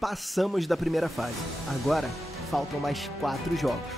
Passamos da primeira fase. Agora faltam mais quatro jogos.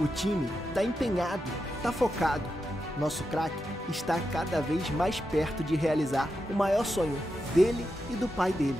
O time está empenhado, está focado. Nosso craque está cada vez mais perto de realizar o maior sonho dele e do pai dele: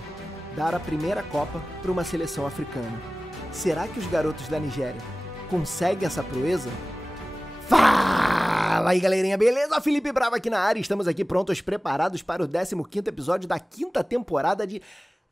dar a primeira Copa para uma seleção africana. Será que os garotos da Nigéria conseguem essa proeza? Fala aí, galerinha, beleza? Felipe Bravo aqui na área. Estamos aqui prontos, preparados para o 15º episódio da quinta temporada de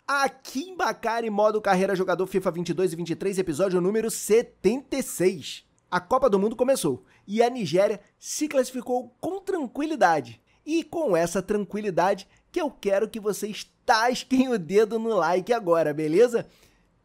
Akim Bakari modo carreira jogador FIFA 22 e 23, episódio número 76. A Copa do Mundo começou e a Nigéria se classificou com tranquilidade. E com essa tranquilidade que eu quero que vocês tasquem o dedo no like agora, beleza?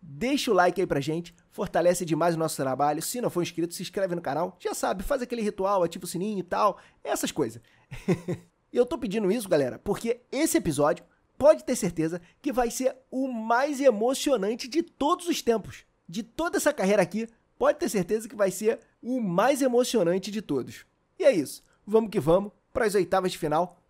Deixa o like aí pra gente, fortalece demais o nosso trabalho. Se não for inscrito, se inscreve no canal. Já sabe, faz aquele ritual, ativa o sininho e tal, essas coisas. eu tô pedindo isso, galera, porque esse episódio pode ter certeza que vai ser o mais emocionante de todos os tempos. De toda essa carreira aqui, pode ter certeza que vai ser o mais emocionante de todos. E é isso. Vamos que vamos para as oitavas de final.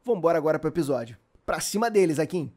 Vamos embora agora para o episódio. Pra cima deles, Akin.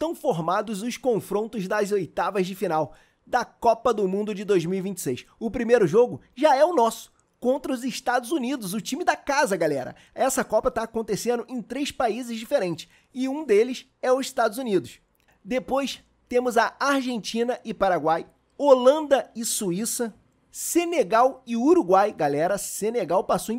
Estão formados os confrontos das oitavas de final da Copa do Mundo de 2026. O primeiro jogo já é o nosso, contra os Estados Unidos, o time da casa, galera. Essa Copa está acontecendo em três países diferentes e um deles é os Estados Unidos. Depois temos a Argentina e Paraguai, Holanda e Suíça, Senegal e Uruguai, galera. Senegal passou em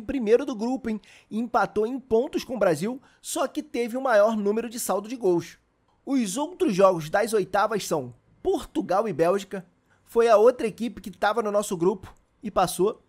primeiro do grupo, hein? Empatou em pontos com o Brasil, só que teve o maior número de saldo de gols. Os outros jogos das oitavas são Portugal e Bélgica. Foi a outra equipe que estava no nosso grupo e passou.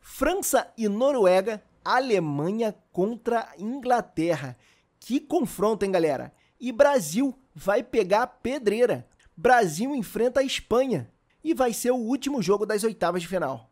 França e Noruega. Alemanha contra Inglaterra. Que confronto, hein, galera? E Brasil vai pegar a pedreira. Brasil enfrenta a Espanha. E vai ser o último jogo das oitavas de final.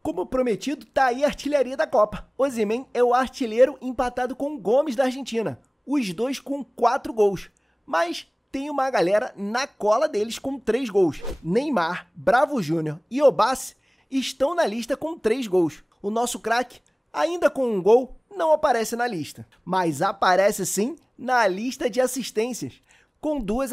Como prometido, tá aí a artilharia da Copa. Ozyman é o artilheiro empatado com Gomes da Argentina. Os dois com quatro gols. Mas tem uma galera na cola deles com três gols. Neymar, Bravo Júnior e Obassi estão na lista com três gols. O nosso craque, ainda com um gol, não aparece na lista, mas aparece sim na lista de assistências, com duas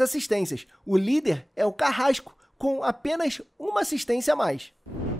assistências. O líder é o Carrasco, com apenas uma assistência a mais.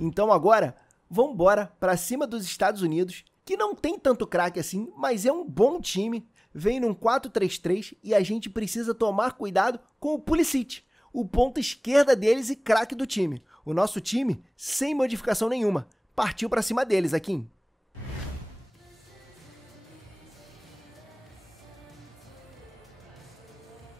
Então agora, vamos embora para cima dos Estados Unidos, que não tem tanto craque assim, mas é um bom time vem num 4-3-3 e a gente precisa tomar cuidado com o Pulisic, o ponta esquerda deles e craque do time. O nosso time, sem modificação nenhuma, partiu para cima deles, aqui.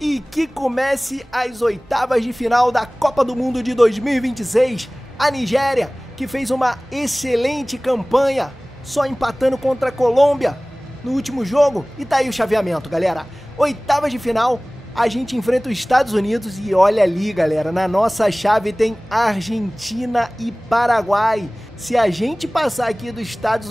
E que comece as oitavas de final da Copa do Mundo de 2026. A Nigéria que fez uma excelente campanha, só empatando contra a Colômbia no último jogo. E tá aí o chaveamento, galera. Oitava de final, a gente enfrenta os Estados Unidos e olha ali, galera, na nossa chave tem Argentina e Paraguai. Se a gente passar aqui dos Estados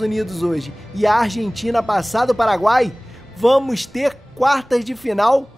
Unidos hoje e a Argentina passar do Paraguai, vamos ter quartas de final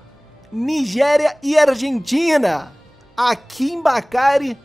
Nigéria e Argentina. Akim Bakari,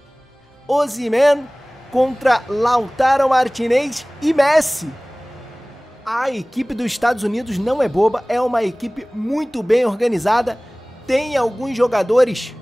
Ozyman contra Lautaro Martinez e Messi. A equipe dos Estados Unidos não é boba, é uma equipe muito bem organizada, tem alguns jogadores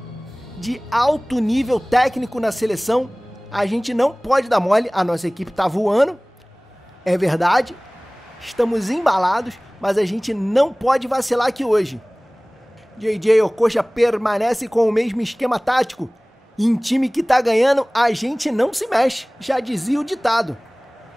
de alto nível técnico na seleção. A gente não pode dar mole, a nossa equipe tá voando, é verdade. Estamos embalados, mas a gente não pode vacilar aqui hoje. JJ Okocha permanece com o mesmo esquema tático, em time que tá ganhando, a gente não se mexe, já dizia o ditado.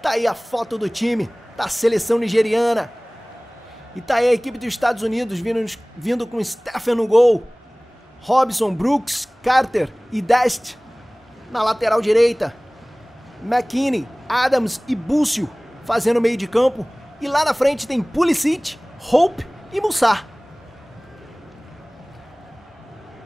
Tá aí a foto do time, da seleção nigeriana. E tá aí a equipe dos Estados Unidos vindo, vindo com Stephen no gol. Robson, Brooks, Carter e Dest na lateral direita. McKinney, Adams e Búcio fazendo meio de campo. E lá na frente tem Pulisic, Hope e Mussar.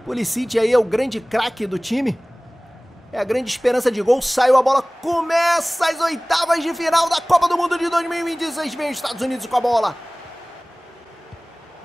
Pulisic aí é o grande craque do time. É a grande esperança de gol. Saiu a bola. Começa as oitavas de final da Copa do Mundo de 2026. Vem os Estados Unidos com a bola.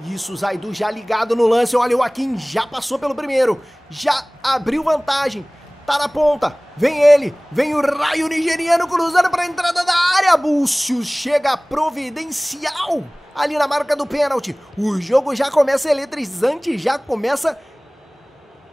Isso, Zaidu já ligado no lance. Olha, o Akin já passou pelo primeiro. Já abriu vantagem. Tá na ponta. Vem ele. Vem o raio nigeriano cruzando para a entrada da área. Búcio chega providencial ali na marca do pênalti. O jogo já começa eletrizante, já começa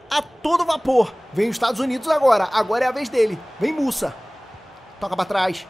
a todo vapor. Vem os Estados Unidos agora. Agora é a vez dele. Vem Mussa. Toca para trás.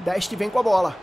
Deste vem com a bola.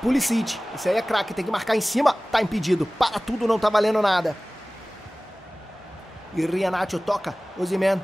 Pulisic. Esse aí é craque. Tem que marcar em cima. Tá impedido. Para tudo, não tá valendo nada. E toca. Ozyman.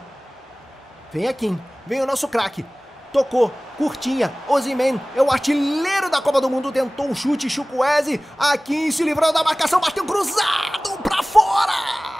Vem aqui. Vem o nosso craque. Tocou. Curtinha. Ozyman é o artilheiro da Copa do Mundo. Tentou um chute. Chukwueze. Aqui se livrando da marcação. Bateu cruzado pra fora.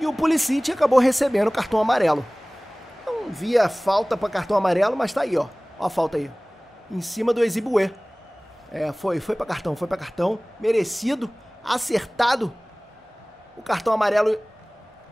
E o Pulisic acabou recebendo o cartão amarelo. Não via falta para cartão amarelo, mas tá aí, ó. Ó a falta aí. Em cima do Exibuê. É, foi, foi para cartão, foi para cartão. Merecido, acertado. O cartão amarelo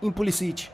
em Pulisic.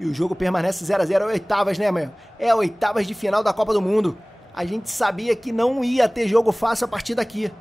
E o jogo permanece 0 a 0 é oitavas, né, meu? É oitavas de final da Copa do Mundo. A gente sabia que não ia ter jogo fácil a partir daqui.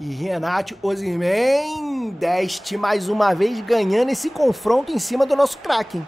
E Renato Ozyman deste mais uma vez ganhando esse confronto em cima do nosso craque.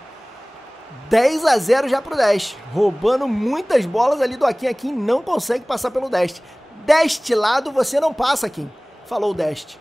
10 a 0 já pro Deste, roubando muitas bolas ali do Akin. Akin não consegue passar pelo Deste. Deste lado você não passa, Akin. Falou o Deste.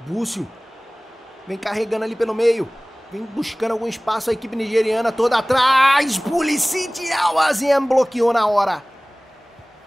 Búcio vem carregando ali pelo meio. Vem buscando algum espaço a equipe nigeriana toda atrás. Pulicite Alazem bloqueou na hora.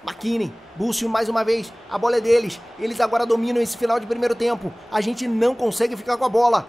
McKinney Búcio mais uma vez, a bola é deles. Eles agora dominam esse final de primeiro tempo. A gente não consegue ficar com a bola.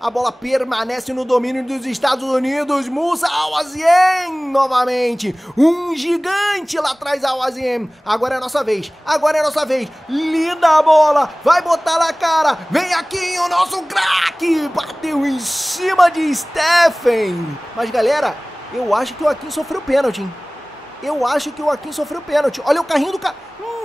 A bola permanece no domínio dos Estados Unidos. Musa Awaziem novamente. Um gigante lá atrás, Awaziem. Agora é nossa vez. Agora é nossa vez. Linda a bola. Vai botar na cara. Vem aqui o nosso craque. Bateu em cima de Stephen. Mas galera, eu acho que o Akin sofreu pênalti, hein? Eu acho que o Akin sofreu pênalti. Olha o carrinho do cara.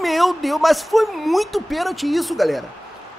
Meu Deus, mas foi muito pênalti isso, galera.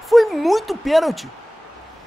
Foi muito pênalti.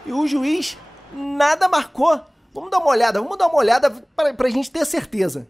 E o juiz nada marcou. Vamos dar uma olhada, vamos dar uma olhada pra, pra gente ter certeza.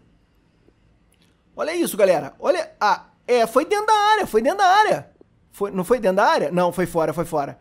Olha isso, galera. Olha. Ah, é, foi dentro da área, foi dentro da área. Foi, não foi dentro da área? Não, foi fora, foi fora.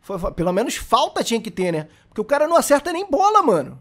Foi, foi, pelo menos falta tinha que ter, né? Porque o cara não acerta nem bola, mano.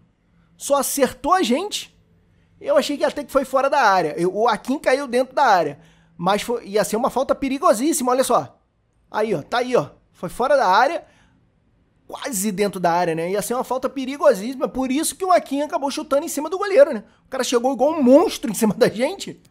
Só acertou a gente. Eu achei que até que foi fora da área. o Akin caiu dentro da área. Mas foi, ia ser uma falta perigosíssima, olha só. Aí, ó, tá aí, ó. Foi fora da área, quase dentro da área, né? Ia ser uma falta perigosíssima. Por isso que o Akin acabou chutando em cima do goleiro, né? O cara chegou igual um monstro em cima da gente.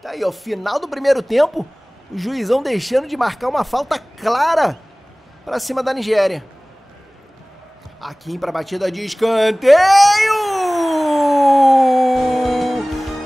Tá aí, ó. Final do primeiro tempo, o juizão deixando de marcar uma falta clara para cima da Nigéria. Akin para batida de escanteio!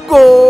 Gol!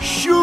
Chukwueze!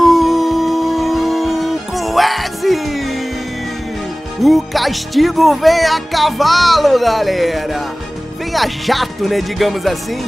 O castigo vem a cavalo, galera! Vem a jato, né, digamos assim.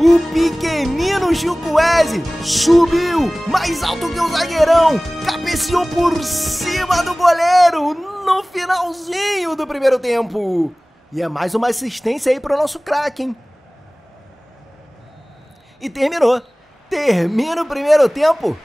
O pequenino Chukwueze subiu mais alto que o zagueirão, cabeceou por cima do goleiro, no finalzinho do primeiro tempo. E é mais uma assistência aí para o nosso craque, hein? E terminou. Termina o primeiro tempo.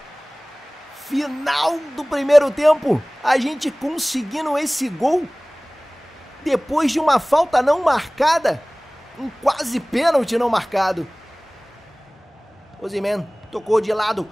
Final do primeiro tempo. A gente conseguindo esse gol. Depois de uma falta não marcada. Um quase pênalti não marcado. Ozyman tocou de lado.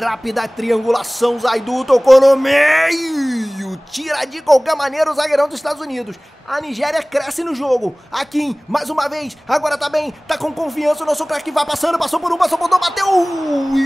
Rápida triangulação. Zaidu tocou no meio tira de qualquer maneira o zagueirão dos Estados Unidos. A Nigéria cresce no jogo. Aqui, mais uma vez, agora tá bem, tá com confiança. O nosso craque vai passando, passou por um, passou por dois, bateu.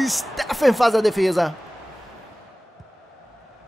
Stephen faz a defesa.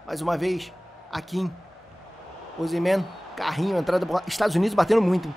Mais uma vez, aqui. Ozyman, carrinho, entrada. Estados Unidos batendo muito.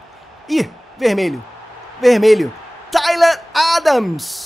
Ih, vermelho. Vermelho. Tyler Adams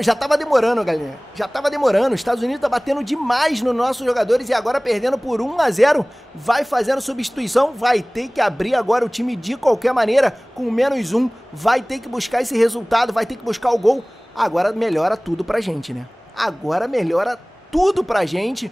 já tava demorando, galera. Já tava demorando. Os Estados Unidos tá batendo demais nos nossos jogadores e agora perdendo por 1 a 0. Vai fazendo substituição, vai ter que abrir agora o time de qualquer maneira com menos um. Vai ter que buscar esse resultado, vai ter que buscar o gol Agora melhora tudo pra gente, né? Agora melhora tudo pra gente.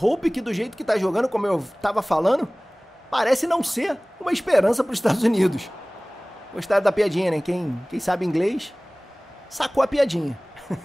Hope que do jeito que tá jogando, como eu tava falando, parece não ser uma esperança para os Estados Unidos. Gostaram da piadinha, né? Quem, quem sabe inglês sacou a piadinha.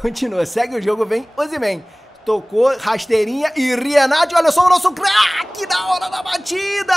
Continua, segue o jogo, vem Ozyman. Tocou, rasteirinha e Rianati, olha só o nosso craque na hora da batida!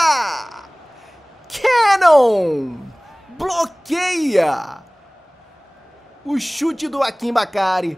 Cannon! Bloqueia! O chute do Akim Bakari.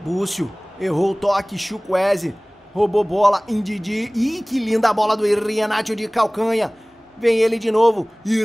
Búcio errou o toque, Chukwese roubou bola, Indidi. Ih, que linda bola do Rianatio de calcanha. Vem ele de novo. E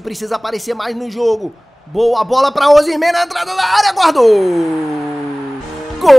precisa aparecer mais no jogo. Boa bola para Osimhen na entrada da área, guardou! Gol!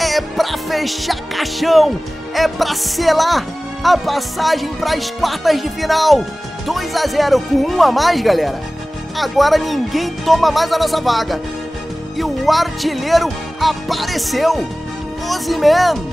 É para fechar caixão, é para selar a passagem para as quartas de final. 2 a 0 com um a mais, galera. Agora ninguém toma mais a nossa vaga. E o artilheiro apareceu. Ozyman.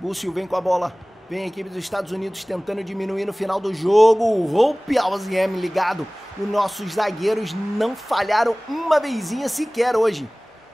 Búcio vem com a bola. Vem a equipe dos Estados Unidos tentando diminuir no final do jogo. Hope Alziem ligado. Os nossos zagueiros não falharam uma vezinha sequer hoje.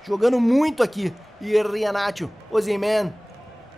Jogando muito aqui. E Rianatio, Ozyman,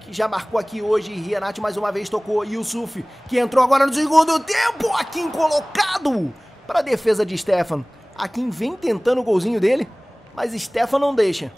que já marcou aqui hoje. Rianatio mais uma vez tocou. Yusuf, que entrou agora no segundo tempo. Akin colocado para a defesa de Stefan. Akin vem tentando o golzinho dele, mas Stefan não deixa.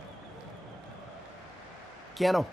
Cannon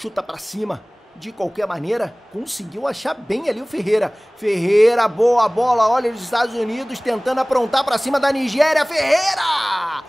chuta para cima. De qualquer maneira, conseguiu achar bem ali o Ferreira. Ferreira, boa bola. Olha os Estados Unidos tentando aprontar para cima da Nigéria. Ferreira!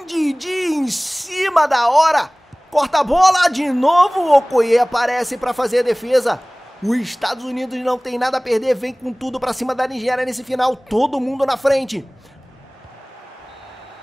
Indidi em cima da hora. Corta a bola de novo. O Okoye aparece para fazer a defesa. Os Estados Unidos não tem nada a perder. Vem com tudo para cima da Nigéria nesse final. Todo mundo na frente.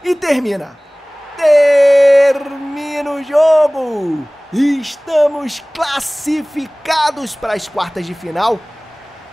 E termina. Termina o jogo. Estamos classificados para as quartas de final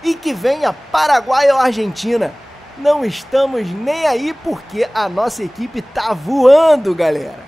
e que venha Paraguai ou Argentina. Não estamos nem aí porque a nossa equipe tá voando, galera.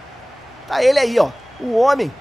Tá ele aí, ó, o homem,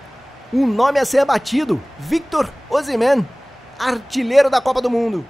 um nome a ser batido, Victor Osimhen, artilheiro da Copa do Mundo.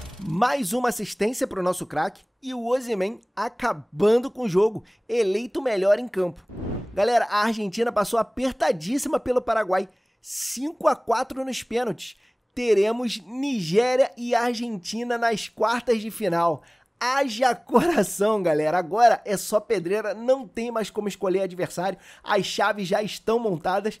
Mais uma assistência para o nosso craque e o Ozyman acabando com o jogo, eleito melhor em campo. Galera, a Argentina passou apertadíssima pelo Paraguai, 5 a 4 nos pênaltis. Teremos Nigéria e Argentina nas quartas de final. Haja coração, galera. Agora é só pedreira, não tem mais como escolher adversário. As chaves já estão montadas.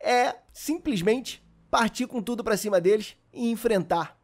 É simplesmente partir com tudo para cima deles e enfrentar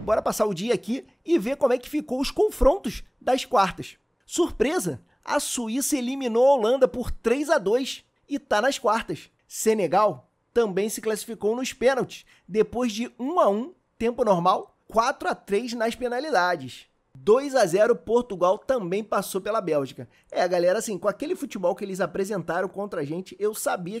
Bora passar o dia aqui e ver como é que ficou os confrontos das quartas. Surpresa! A Suíça eliminou a Holanda por 3 a 2 e tá nas quartas. Senegal também se classificou nos pênaltis, depois de 1 a 1, tempo normal, 4 a 3 nas penalidades. 2 a 0 Portugal também passou pela Bélgica. É, galera, assim, com aquele futebol que eles apresentaram contra a gente, eu sabia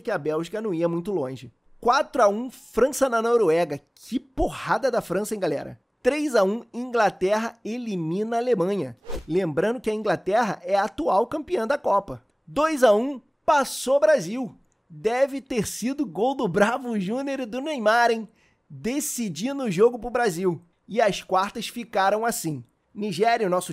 que a Bélgica não ia muito longe. 4 a 1 França na Noruega. Que porrada da França, hein, galera? 3 a 1 Inglaterra elimina a Alemanha. Lembrando que a Inglaterra é a atual campeã da Copa. 2 a 1 passou Brasil. Deve ter sido gol do Bravo Júnior e do Neymar, hein? Decidindo o jogo pro Brasil. E as quartas ficaram assim. Nigéria, o nosso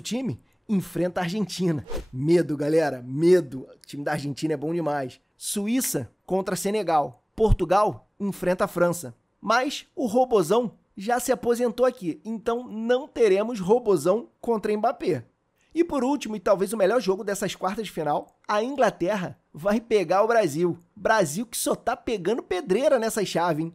time, enfrenta a Argentina. Medo, galera, medo. O time da Argentina é bom demais. Suíça contra Senegal. Portugal enfrenta a França. Mas o Robozão já se aposentou aqui, então não teremos Robozão contra Mbappé. E por último, e talvez o melhor jogo dessas quartas de final, a Inglaterra vai pegar o Brasil. Brasil que só tá pegando pedreira nessa chave, hein?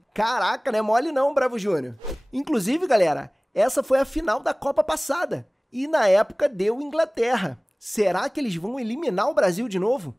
Caraca, não é mole não, Bravo Júnior. Inclusive, galera, essa foi a final da Copa passada. E na época deu Inglaterra. Será que eles vão eliminar o Brasil de novo?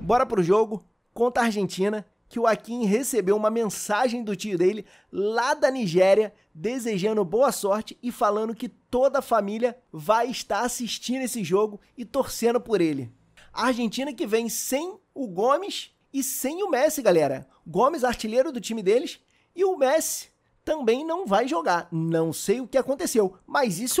Bora pro jogo contra a Argentina que o Akin recebeu uma mensagem do tio dele lá da Nigéria, desejando boa sorte e falando que toda a família vai estar assistindo esse jogo e torcendo por ele. A Argentina que vem sem o Gomes e sem o Messi, galera. Gomes, artilheiro do time deles, e o Messi também não vai jogar. Não sei o que aconteceu, mas isso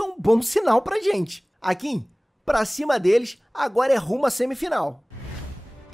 é um bom sinal pra gente. Akin, pra cima deles, agora é rumo à semifinal.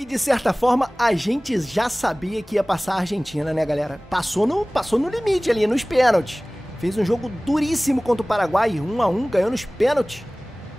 E de certa forma, a gente já sabia que ia passar a Argentina, né, galera? Passou no, passou no limite ali, nos pênaltis. Fez um jogo duríssimo contra o Paraguai, 1 a 1 ganhou nos pênaltis.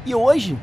E hoje,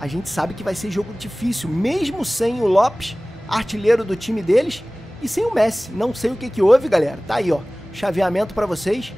a gente sabe que vai ser jogo difícil, mesmo sem o Lopes, artilheiro do time deles, e sem o Messi. Não sei o que que houve, galera. Tá aí, ó. Chaveamento para vocês.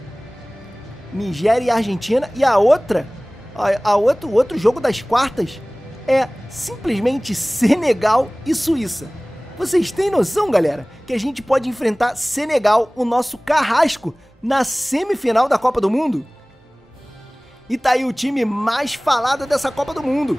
Nigéria e Argentina. E a outra, a, a outro, outro jogo das quartas é simplesmente Senegal e Suíça. Vocês têm noção, galera, que a gente pode enfrentar Senegal, o nosso carrasco, na semifinal da Copa do Mundo? E tá aí o time mais falado dessa Copa do Mundo.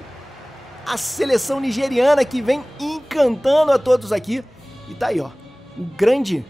A seleção nigeriana que vem encantando a todos aqui. E tá aí, ó. O grande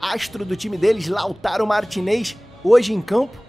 astro do time deles, Lautaro Martinez, hoje em campo.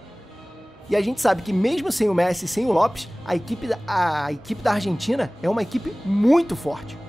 E a gente sabe que mesmo sem o Messi sem o Lopes, a equipe, a equipe da Argentina é uma equipe muito forte,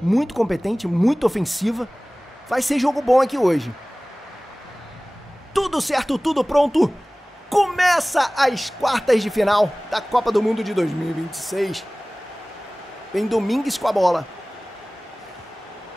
muito competente, muito ofensiva. Vai ser jogo bom aqui hoje. Tudo certo, tudo pronto. Começa as quartas de final da Copa do Mundo de 2026. Vem Domingues com a bola.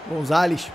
Gonzalez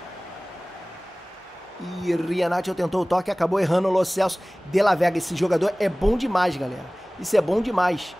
e Rianatio tentou o toque, acabou errando o Lo Celso de la Vega. Esse jogador é bom demais, galera. Isso é bom demais.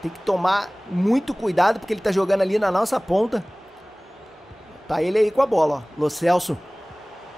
Tem que tomar muito cuidado porque ele tá jogando ali na nossa ponta. Tá ele aí com a bola, ó. Lo Celso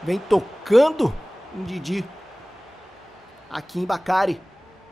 vem tocando um Didi. Aqui em Bacari.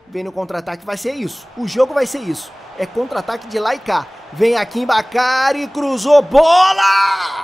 Vem no contra-ataque, vai ser isso. O jogo vai ser isso. É contra-ataque de lá e cá. Vem aqui em Bacari, cruzou, bola!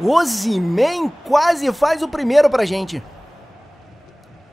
Ozimen quase faz o primeiro pra gente.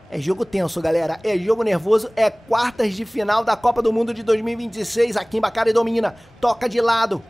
É jogo tenso, galera. É jogo nervoso. É quartas de final da Copa do Mundo de 2026. Aqui em Bacari domina. Toca de lado.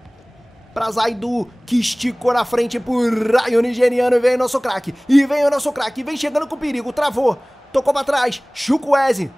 Pra Zaidu, que esticou na frente por raio nigeriano. E vem o nosso craque. E vem o nosso craque. Vem chegando com perigo. Travou. Tocou pra trás. Chukwueze.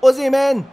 Ozimen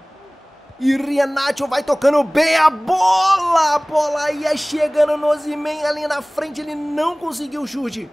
e Renato vai tocando bem a bola. A bola ia chegando no Ozyman ali na frente. Ele não conseguiu o chute.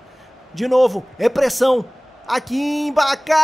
De novo, é pressão. Aqui em Bacari.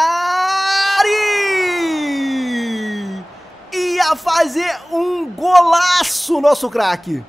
Ia fazer um golaço nosso craque.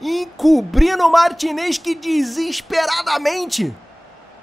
Encobrindo o Martinez que desesperadamente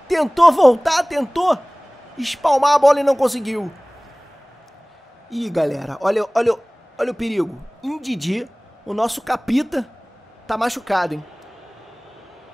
tentou voltar, tentou espalmar a bola e não conseguiu. Ih, galera, olha, olha, olha o perigo. Indidi, o nosso capita, tá machucado, hein?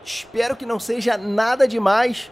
Espero que não seja nada demais.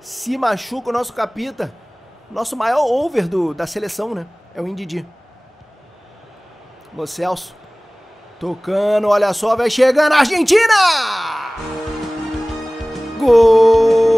Se machuca o nosso capita, nosso maior over do, da seleção, né? É o Indidi. Lo Celso. Tocando, olha só, vai chegando a Argentina! Gol!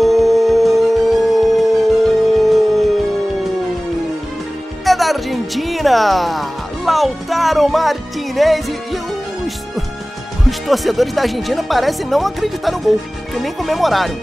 Argentina! Lautaro Martinez e, e os, os torcedores da Argentina parecem não acreditar no gol, porque nem comemoraram.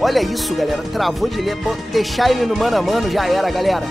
Olha isso, galera. Travou de ler, deixar ele no mano a mano já era, galera.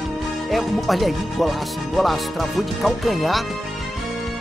É, olha aí, golaço, golaço. Travou de calcanhar,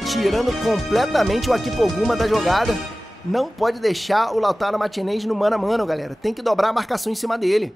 tirando completamente o Akipoguma da jogada. Não pode deixar o Lautaro Martinez no mano a mano, galera. Tem que dobrar a marcação em cima dele.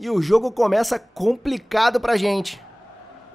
E o jogo começa complicado pra gente.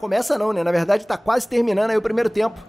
Começa não, né? Na verdade tá quase terminando aí o primeiro tempo.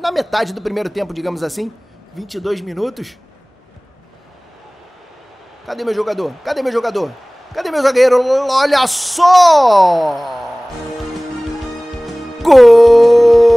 Na metade do primeiro tempo, digamos assim. 22 minutos. Cadê meu jogador? Cadê meu jogador? Cadê meu zagueiro? Olha só! Gol!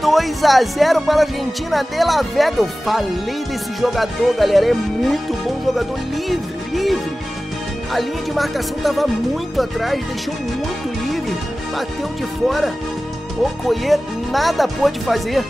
2 a 0 para a Argentina de La Vega. Eu falei desse jogador, galera. É muito bom jogador, livre, livre. A linha de marcação estava muito atrás, deixou muito livre, bateu de fora. O Coie nada pôde fazer.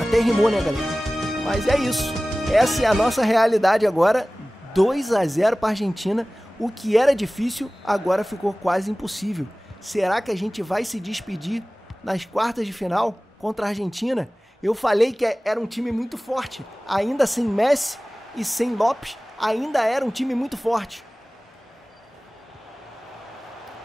Até rimou, né, galera? Mas é isso. Essa é a nossa realidade agora. 2 a 0 para Argentina. O que era difícil agora ficou quase impossível. Será que a gente vai se despedir nas quartas de final? contra a Argentina, eu falei que era um time muito forte. Ainda sem Messi e sem Lopes, ainda era um time muito forte.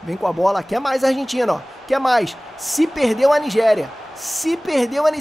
Vem com a bola, quer mais a Argentina, ó. Quer mais. Se perdeu a Nigéria. Se perdeu a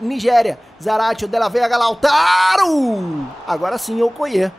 Nigéria. Zarate, o Della Vega, Lautaro! Agora sim, o Okoye.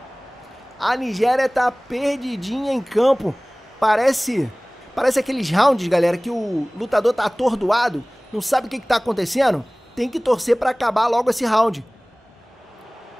A Nigéria tá perdidinha em campo. Parece, parece aqueles rounds, galera, que o lutador tá atordoado Não sabe o que, está acontecendo? Tem que torcer para acabar logo esse round.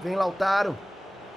Vem Lautaro.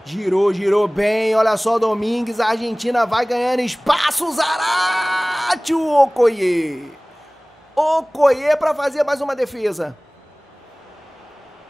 Girou, girou bem. Olha só, Domingues. A Argentina vai ganhando espaço. Zarate, o Okoye. Okoye para fazer mais uma defesa.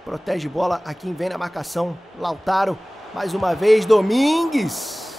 Protege bola. Aqui vem na marcação. Lautaro. Mais uma vez, Domingues.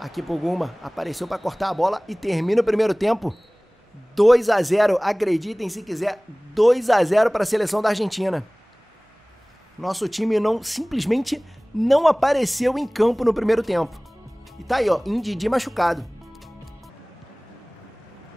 Aqui pro Guma. Apareceu para cortar a bola e termina o primeiro tempo. 2 a 0. Acreditem se quiser. 2 a 0 para a seleção da Argentina. Nosso time não simplesmente não apareceu em campo no primeiro tempo. E tá aí, ó, Indidi machucado.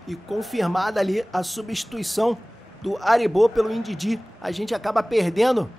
E confirmada ali a substituição do Aribô pelo Indidi. A gente acaba perdendo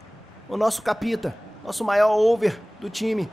o nosso capita, nosso maior over do time.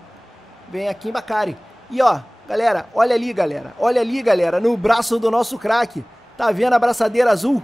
Vem aqui em Bacari. E ó, galera, olha ali, galera. Olha ali, galera, no braço do nosso craque. Tá vendo a braçadeira azul?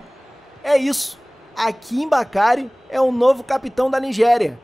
É isso. Aqui em Bacari é o novo capitão da Nigéria.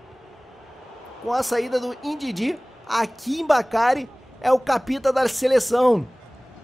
Com a saída do Indidi, aqui em Bacari é o capita da seleção.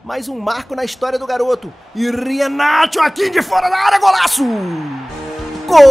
Mais um marco na história do garoto. E Renato aqui de fora da área, golaço! Gol!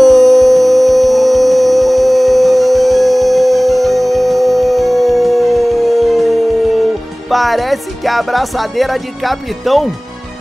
Parece que a abraçadeira de capitão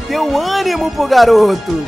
deu ânimo pro garoto.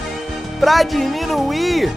Pra diminuir,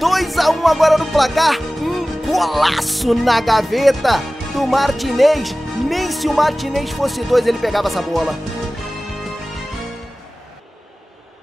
2 a 1 agora no placar. Um golaço na gaveta do Martinez. Nem se o Martinez fosse dois ele pegava essa bola.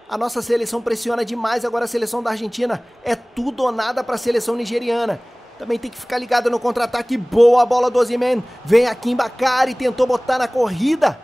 A nossa seleção pressiona demais agora a seleção da Argentina. É tudo ou nada para a seleção nigeriana. Também tem que ficar ligado no contra-ataque. Boa a bola do Ozyman. Vem aqui em Bacari, tentou botar na corrida.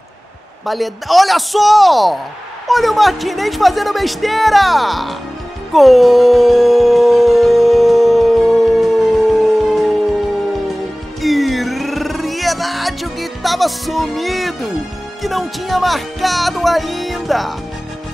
Baleda... Olha só! Olha o Martinez fazendo besteira! Gol! E Renato que estava sumido, que não tinha marcado ainda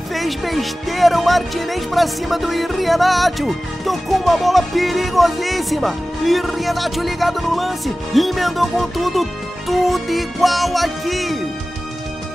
fez besteira o Martinez pra cima do Irrianatio. Tocou uma bola perigosíssima. Irrianatio ligado no lance. Emendou com tudo, tudo igual aqui.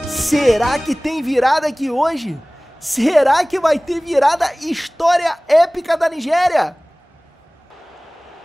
Será que tem virada aqui hoje? Será que vai ter virada história épica da Nigéria?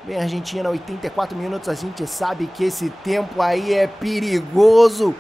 Bem, Argentina, 84 minutos, a gente sabe que esse tempo aí é perigoso.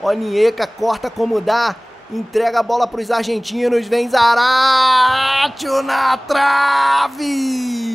Onieka corta como dá, Entrega a bola para os argentinos. Vem Zaratio na trave!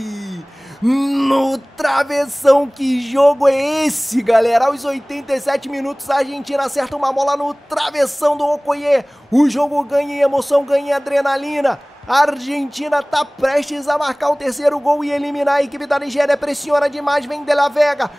No travessão, que jogo é esse, galera? Aos 87 minutos, a Argentina acerta uma bola no travessão do Okoye. O jogo ganha em emoção, ganha em adrenalina. A Argentina tá prestes a marcar o terceiro gol e eliminar a equipe da Nigéria. Pressiona demais, vem De La Vega.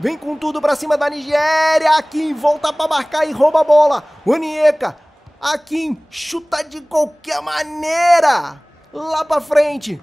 Vem com tudo pra cima da Nigéria. Aqui volta pra marcar e rouba a bola. Onieka Akin chuta de qualquer maneira. Lá pra frente.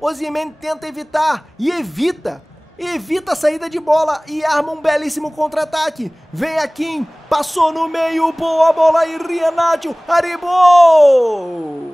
Ozyman tenta evitar e evita. Evita a saída de bola e arma um belíssimo contra-ataque. Vem Akin, passou no meio, boa bola e Rianatio, arribou!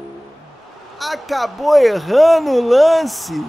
Acabou errando o lance.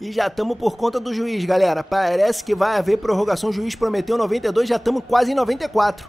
E já estamos por conta do juiz, galera. Parece que vai haver prorrogação. O juiz prometeu 92, já estamos quase em 94.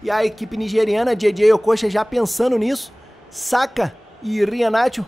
E a equipe nigeriana, JJ Okocha, já pensando nisso, saca e Rianatio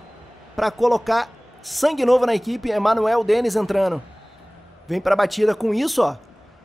para colocar sangue novo na equipe. Emmanuel Denis entrando. Vem para a batida com isso, ó.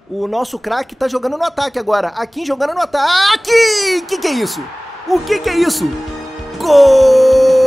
O nosso craque tá jogando no ataque agora. Aqui jogando no ataque. O que, que é isso? O que, que é isso? Gol!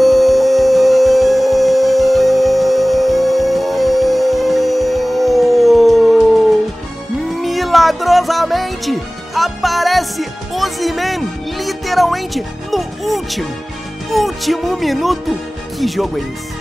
milagrosamente aparece Ozyman literalmente no último, último minuto. Que jogo é esse?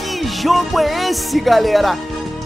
Que jogo é esse, galera?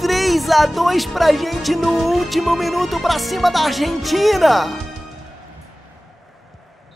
3 a 2 pra gente no último minuto pra cima da Argentina.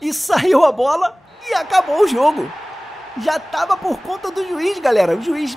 E saiu a bola e acabou o jogo. Já tava por conta do juiz, galera. O juiz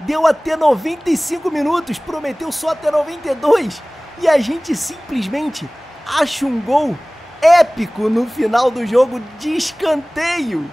deu até 95 minutos, prometeu só até 92. E a gente simplesmente acha um gol épico no final do jogo de escanteio.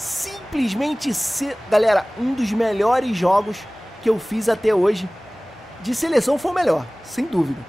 Simplesmente ser, galera, um dos melhores jogos que eu fiz até hoje. De seleção foi o melhor, sem dúvida.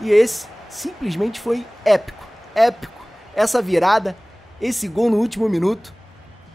E esse simplesmente foi épico, épico. Essa virada, esse gol no último minuto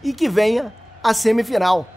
e que venha a semifinal.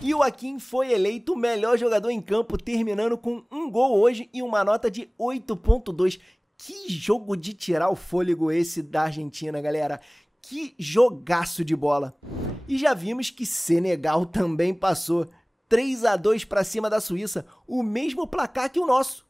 E o Akin foi eleito o melhor jogador em campo, terminando com um gol hoje e uma nota de 8.2. Que jogo de tirar o fôlego esse da Argentina, galera. Que jogaço de bola. E já vimos que Senegal também passou 3 a 2 para cima da Suíça, o mesmo placar que o nosso.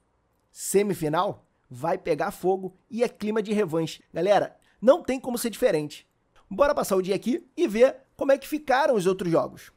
Semifinal vai pegar fogo e é clima de revanche. Galera, não tem como ser diferente. Bora passar o dia aqui e ver como é que ficaram os outros jogos.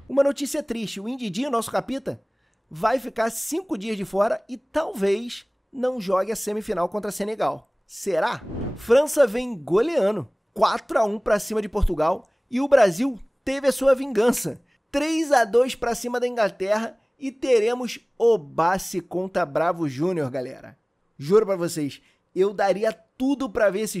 Uma notícia triste, o Indidi, nosso capita, vai ficar cinco dias de fora e talvez não jogue a semifinal contra Senegal. Será? França vem goleando 4 a 1 para cima de Portugal e o Brasil teve a sua vingança. 3 a 2 para cima da Inglaterra e teremos Obassi contra Bravo Júnior, galera. Juro para vocês, eu daria tudo para ver esse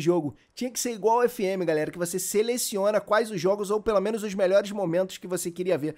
jogo. Tinha que ser igual ao FM, galera, que você seleciona quais os jogos ou pelo menos os melhores momentos que você queria ver.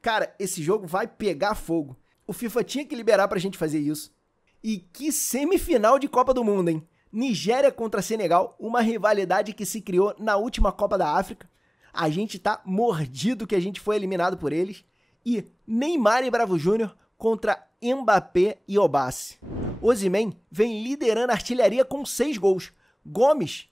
Cara, esse jogo vai pegar fogo. O FIFA tinha que liberar pra gente fazer isso. E que semifinal de Copa do Mundo, hein? Nigéria contra Senegal, uma rivalidade que se criou na última Copa da África. A gente tá mordido que a gente foi eliminado por eles. E Neymar e Bravo Júnior contra Mbappé e Obassi. Osimhen vem liderando a artilharia com seis gols. Gomes,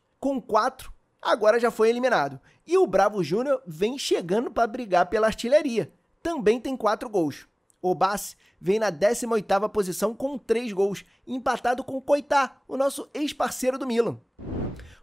com quatro, agora já foi eliminado. E o Bravo Júnior vem chegando para brigar pela artilharia. Também tem quatro gols. O Bassi vem na 18ª posição com três gols, empatado com Coitá, o nosso ex-parceiro do Milan.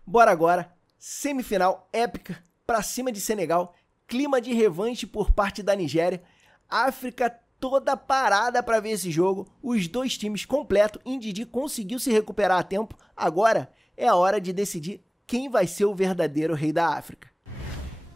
Bora agora, semifinal épica para cima de Senegal, clima de revanche por parte da Nigéria, África toda parada para ver esse jogo. Os dois times completo. Indidi conseguiu se recuperar a tempo. Agora é a hora de decidir quem vai ser o verdadeiro rei da África.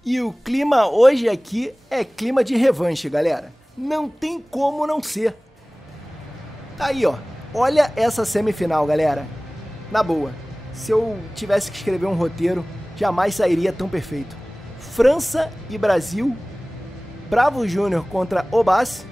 E o clima hoje aqui é clima de revanche, galera. Não tem como não ser. Tá aí, ó. Olha essa semifinal, galera. Na boa, se eu tivesse que escrever um roteiro, jamais sairia tão perfeito. França e Brasil, Bravo Júnior contra Obas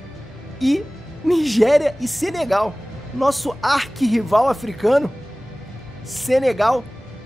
e Nigéria e Senegal. Nosso arquirrival africano, Senegal,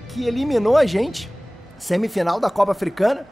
que eliminou a gente, semifinal da Copa Africana,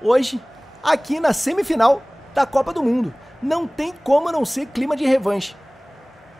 hoje aqui na semifinal da Copa do Mundo. Não tem como não ser clima de revanche.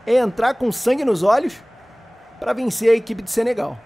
É entrar com sangue nos olhos para vencer a equipe de Senegal.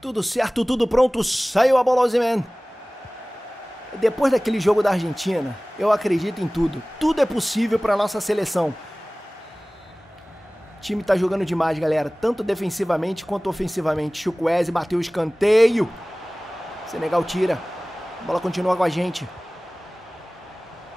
Tudo certo, tudo pronto, saiu a bola, Ozyman. Depois daquele jogo da Argentina, eu acredito em tudo. Tudo é possível para nossa seleção. O time tá jogando demais, galera, tanto defensivamente quanto ofensivamente. Chukwueze bateu o escanteio. Senegal tira. A bola continua com a gente.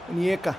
Nieca.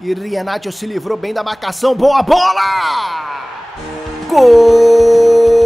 E Rienatio se livrou bem da marcação. Boa bola! Gol!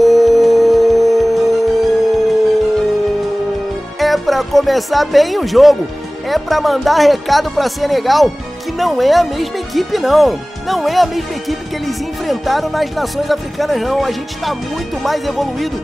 para começar bem o jogo. É para mandar recado para Senegal que não é a mesma equipe não. Não é a mesma equipe que eles enfrentaram nas nações africanas não. A gente está muito mais evoluído,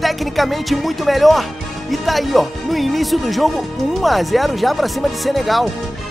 tecnicamente muito melhor. E tá aí, ó, no início do jogo, 1 a 0 já para cima de Senegal.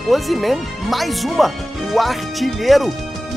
Ozyman, mais uma, o artilheiro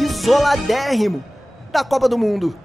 isoladérrimo da Copa do Mundo.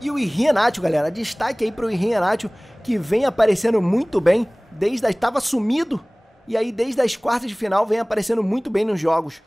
E o Renato, galera, destaque aí pro Renato, que vem aparecendo muito bem desde estava sumido e aí desde as quartas de final vem aparecendo muito bem nos jogos.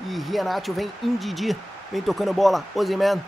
E Renato vem Indidi, vem tocando bola, Ozyman,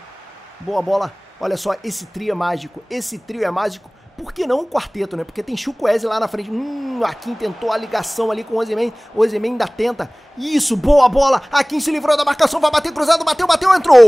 boa bola. Olha só, esse trio é mágico, esse trio é mágico. Por que não o quarteto, né? Porque tem Chukwueze lá na frente. Hum, Akin tentou a ligação ali com o Ozyman. O Ozyman ainda tenta. Isso, boa bola. Akin se livrou da marcação, vai bater cruzado, bateu, bateu, entrou.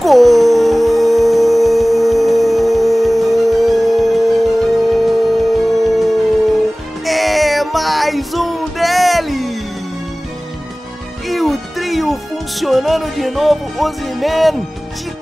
Gol! mais um dele! E o trio funcionando de novo, Ozyman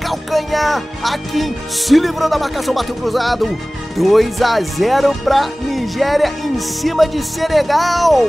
calcanhar, Akin se livrou da marcação, bateu cruzado, 2 a 0 para Nigéria em cima de Senegal.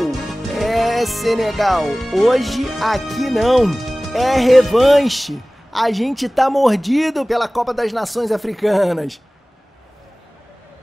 É Senegal, hoje aqui não, é revanche. A gente tá mordido pela Copa das Nações Africanas.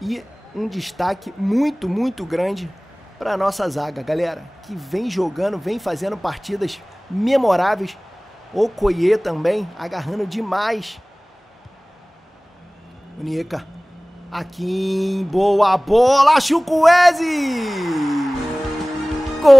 E um destaque muito, muito grande para nossa zaga, galera, que vem jogando, vem fazendo partidas memoráveis. O Koye também agarrando demais. O Nika. Aqui, boa bola, Chukwueze! Gol!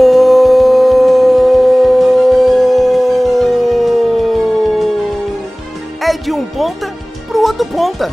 É de um ponta pro outro ponta.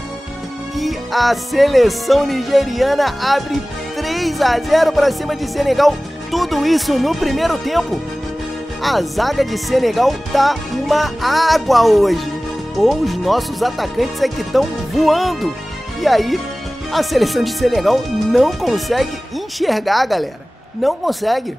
E a seleção nigeriana abre 3 a 0 para cima de Senegal. Tudo isso no primeiro tempo. A zaga de Senegal tá uma água hoje. Ou os nossos atacantes é que estão voando. E aí, a seleção de Senegal não consegue enxergar, galera. Não consegue.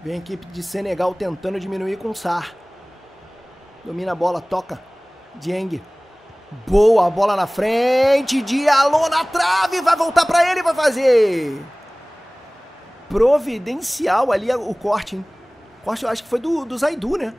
Vem a equipe de Senegal tentando diminuir com o Sar. Domina a bola, toca. Dieng. Boa bola na frente. Diallo na trave. Vai voltar para ele. Vai fazer. Providencial ali o corte, hein? Corte eu acho que foi do, do Zaidu, né?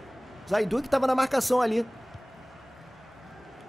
Zaidu que tava na marcação ali.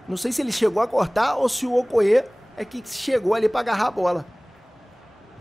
Não sei se ele chegou a cortar ou se o Okoye é que chegou ali para agarrar a bola.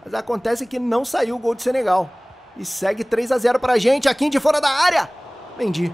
Mas acontece que não saiu o gol de Senegal. E segue 3 a 0 pra gente, aqui de fora da área. Mendy.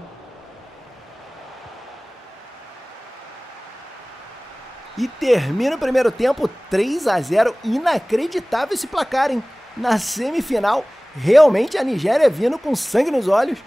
E termina o primeiro tempo 3 a 0 Inacreditável esse placar, hein? Na semifinal, realmente a Nigéria vindo com sangue nos olhos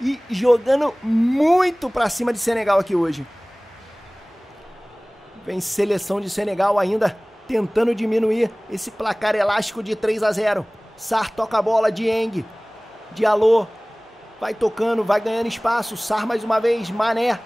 e jogando muito pra cima de Senegal aqui hoje. Vem seleção de Senegal ainda tentando diminuir esse placar elástico de 3 a 0. Sar toca a bola, Dieng. Diallo vai tocando, vai ganhando espaço. Sar mais uma vez, Mané.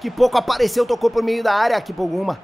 Que pouco apareceu, tocou pro meio da área. Aqui Poguma.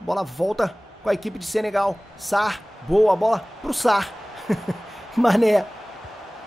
Bola volta com a equipe de Senegal. Sar, boa bola pro Sar. Mané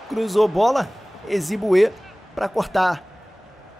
cruzou bola, Exibue para cortar.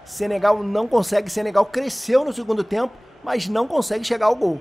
Senegal não consegue, Senegal cresceu no segundo tempo, mas não consegue chegar ao gol.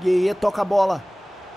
Gueye toca a bola.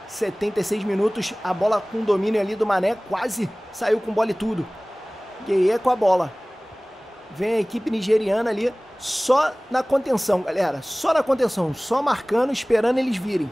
76 minutos, a bola com domínio ali do Mané, quase saiu com bola e tudo. Gueye com a bola. Vem a equipe nigeriana ali, só na contenção, galera. Só na contenção, só marcando, esperando eles virem.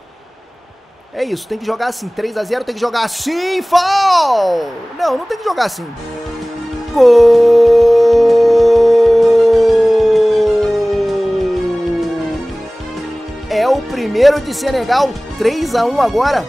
É isso, tem que jogar assim. 3 a 0 tem que jogar assim, fall! Não, não tem que jogar assim. Gol! É o primeiro de Senegal, 3 a 1 agora.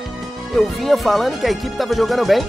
Eu vinha falando que a equipe estava jogando bem.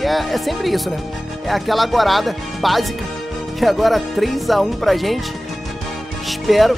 E é, é, sempre isso, né? É aquela agorada básica. E agora 3 a 1 pra gente. Espero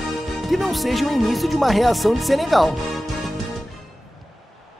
que não seja o início de uma reação de Senegal.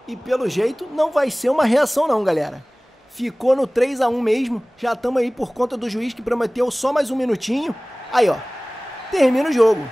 E pelo jeito não vai ser uma reação não, galera. Ficou no 3 a 1 mesmo. Já estamos aí por conta do juiz que prometeu só mais um minutinho. Aí, ó. Termina o jogo.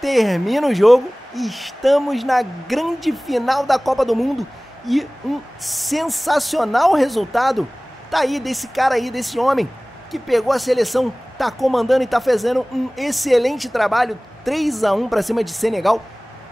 Termina o jogo Estamos na grande final da Copa do Mundo e um sensacional resultado tá aí desse cara aí, desse homem que pegou a seleção, tá comandando e tá fazendo um excelente trabalho, 3 a 1 para cima de Senegal.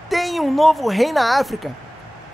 Tem um novo rei na África.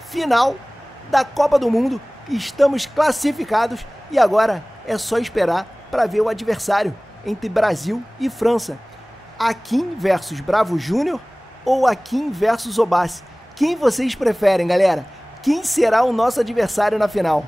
Final da Copa do Mundo, estamos classificados e agora é só esperar para ver o adversário entre Brasil e França. Akin versus Bravo Júnior ou Akin versus Obassi? Quem vocês preferem, galera? Quem será o nosso adversário na final?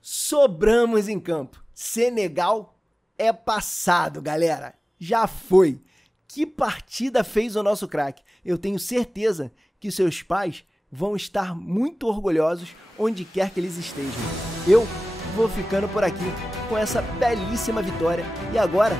Sobramos em campo. Senegal é passado, galera. Já foi. Que partida fez o nosso craque? Eu tenho certeza que seus pais vão estar muito orgulhosos onde quer que eles estejam. Eu vou ficando por aqui com essa belíssima vitória e agora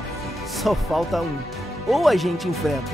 só falta um. Ou a gente enfrenta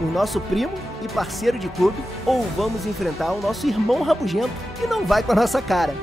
o nosso primo e parceiro de clube, ou vamos enfrentar o nosso irmão rabugento que não vai com a nossa cara.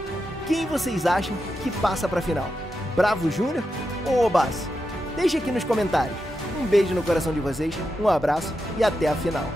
Quem vocês acham que passa para a final? Bravo Júnior ou Obas? Deixe aqui nos comentários. Um beijo no coração de vocês, um abraço e até a final.